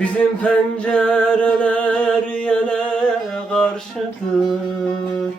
Bizim pencereler yele karşıdır.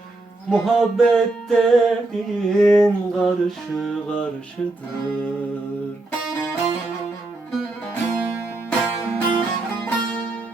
Muhabbet dediğin karşı karşıdır.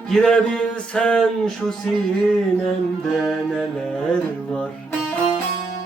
Girebilsen şu sinemde neler var?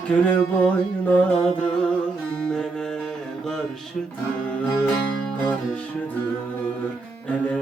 Gönül boynadım ele karşıdır Karşıdır. Ele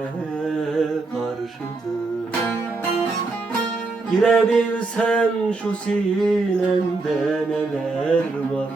Girebilsen şu sinemde neler var?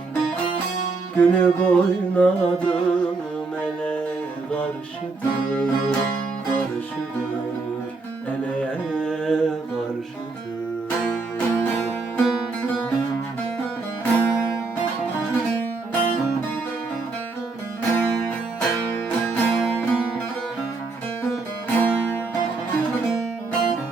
Günü boynadım ele karşıdır Karşıdır ele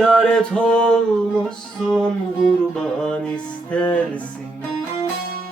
Ziyaret olmuşsun kurban istersin.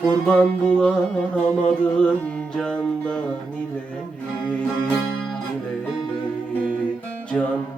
Kurban bulamadım candan ileri ileri candan